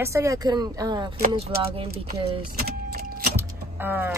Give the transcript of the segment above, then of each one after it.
yesterday I couldn't uh, finish vlogging because um,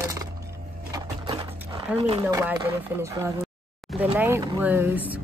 I don't really know why I didn't finish vlogging. The night was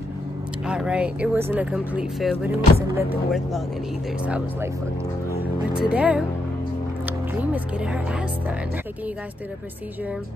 alright. It wasn't a complete fail, but it wasn't nothing worth vlogging either. So I was like, fuck. But today, Dream is getting her ass done. Taking you guys through the procedure.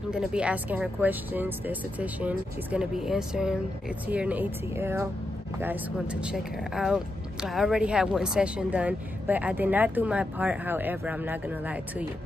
I'm gonna be asking her questions, the esthetician. She's gonna be answering. It's here in ATL. You guys want to check her out. I already had one session done, but I did not do my part. However, I'm not gonna lie to you.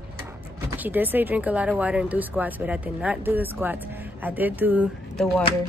She did say drink a lot of water and do squats, but I did not do the squats. I did do the water.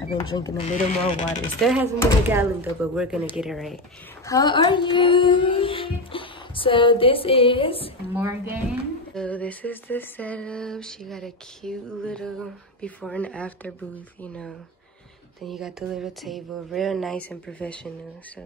I've been drinking a little more water. Still hasn't been a gallon though, but we're gonna get it right. How are you? So this is Morgan. so this is the setup. She got a cute little before and after booth, you know. Then you got the little table, real nice and professional. So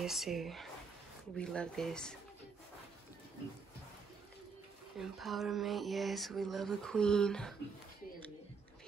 yes, sir. We love this. Empowerment, yes, we love a queen.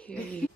Period.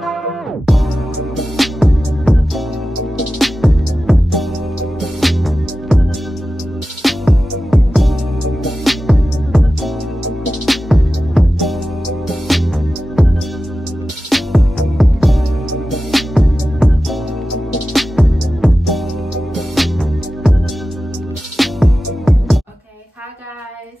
Guys.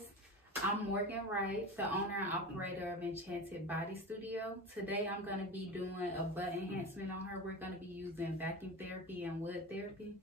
I'm Morgan Wright, the owner and operator of Enchanted Body Studio. Today I'm going to be doing a butt enhancement on her. We're going to be using vacuum therapy and wood therapy.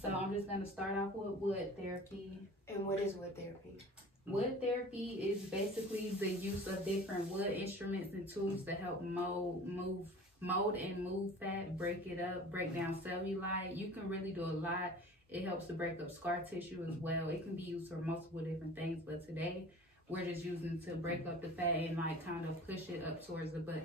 So I'm just going to start off with wood therapy. And what is wood therapy? Wood therapy is basically the use of different wood instruments and tools to help mold, move, mold and move fat, break it up, break down cellulite. You can really do a lot. It helps to break up scar tissue as mm-hmm. well. It can be used for multiple different things, but today we're just using to break up the fat and like kind of push it up towards the butt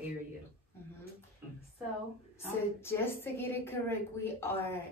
area. Mm-hmm. Mm. So, So um, just to get it correct, we are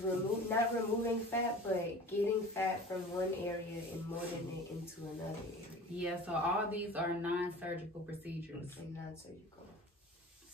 remove not removing fat, but getting fat from one area and molding it into another area. yeah, so all these are non-surgical procedures. And non-surgical.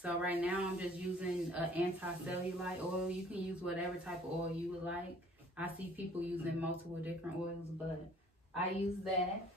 So right now I'm just using an anti-cellulite oil. You can use whatever type of oil you would like. I see people using multiple different oils, but I use that.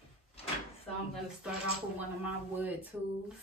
So I'm gonna start off with one of my wood tools.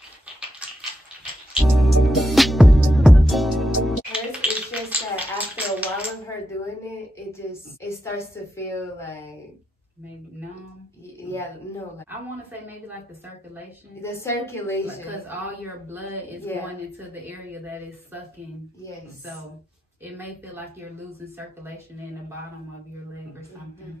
Just that after a while of her doing it, it just it starts to feel like Maybe numb. yeah, no, like I want to say maybe like the circulation. the circulation. Because all your blood is Yeah. going into the area that is sucking. yes. So it may feel like you're losing circulation in the bottom of your leg or mm-hmm. something.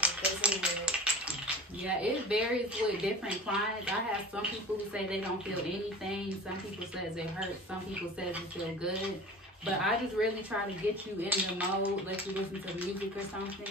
It doesn't. Yeah, it varies with different clients. I have some people who say they don't feel anything. Some people says it hurts. Some people says it feel good. But I just really try to get you in the mode, let you listen to music or something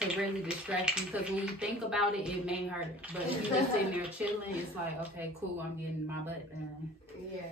to really distract you. Because when you think about it, it may hurt. But if you're just sitting there chilling, it's like, okay, cool, I'm getting my butt done. Yeah.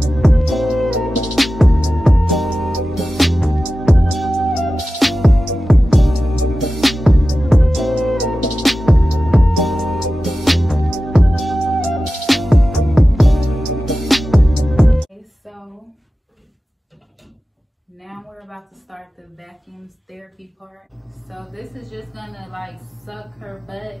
The therapy part. So this is just gonna like suck her butt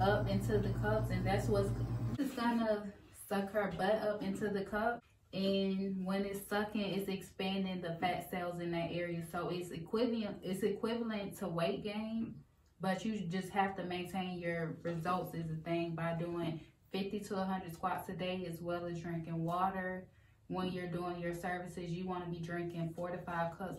up into the cups and that's what's it's gonna suck her butt up into the cup and when it's sucking it's expanding the fat cells in that area so it's equivalent it's equivalent to weight gain but you just have to maintain your results is a thing by doing 50 to 100 squats a day as well as drinking water when you're doing your services you want to be drinking four to five cups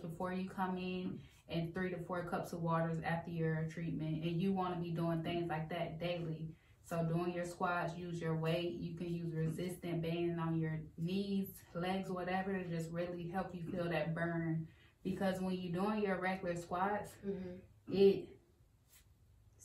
before you come in and three to four cups of waters after your treatment. And you want to be doing things like that daily. So doing your squats use your weight you can use resistant band on your knees legs whatever to just really help you feel that burn. Because when you're doing your regular squats, Mm-hmm. it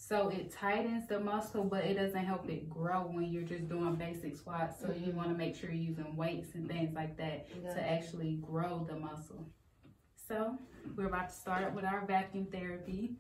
so it tightens the muscle, but it doesn't help it grow when you're just doing basic squats. So you Mhm. want to make sure you're using weights and things like that to actually grow the muscle. So we're about to start with our vacuum therapy.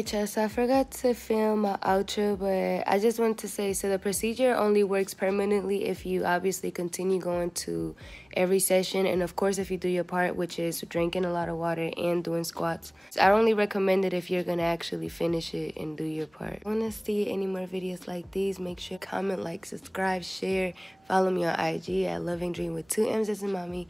Alright, I forgot to film my outro, but I just want to say so the procedure only works permanently if you obviously continue going to every session, and of course, if you do your part, which is drinking a lot of water and doing squats. So I only recommend it if you're gonna actually finish it and do your part. Want to see any more videos like these? Make sure comment, like, subscribe, share, follow me on IG at Loving Dream with two M's as in mommy.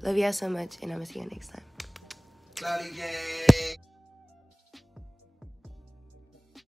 Love y'all so much, and I'm gonna see you next time.